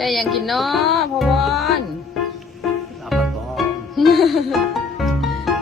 ได้หยังกินเนาะพ่อวอนลาบปะตอง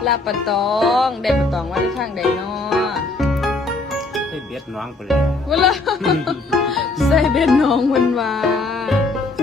ลาบปะตองได้ปะตองวันทางใดเนาะได้เบียดน้องไปแล้วเวลาใส่เบ็ดน้องวันวา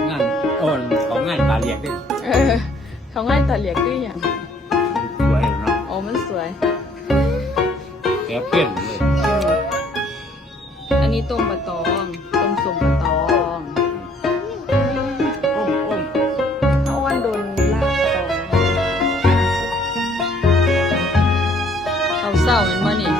งานโอนของงานตาเลียกได้เออเขาง่ายตาเหลียกด้วยอย่างสวยเนาะโอ้มันสวยแกเปลี่ยนเลยเอออันนี้ต้มปะตอง เขาเศร้าเห็นบ่นี่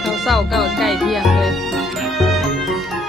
เขาเศร้าเก่าใกล้เที่ยงเลย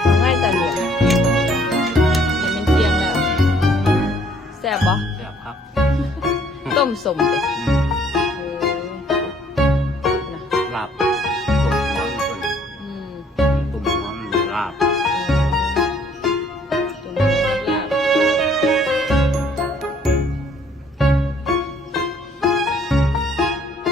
เขาง่ายตาเหลียกเห็นมันเที่ยงแล้วแซ่บปะแซ่บครับ ต้มสมเด็อืม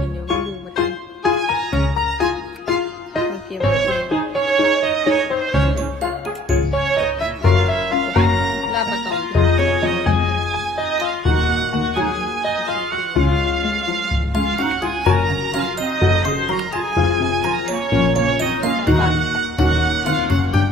กินเดี๋ยวมาดูกันมันเก็บไว้อุ่นลาบปลา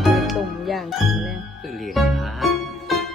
องตุ่มอย่างแรง คือเรียนหา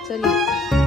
这里。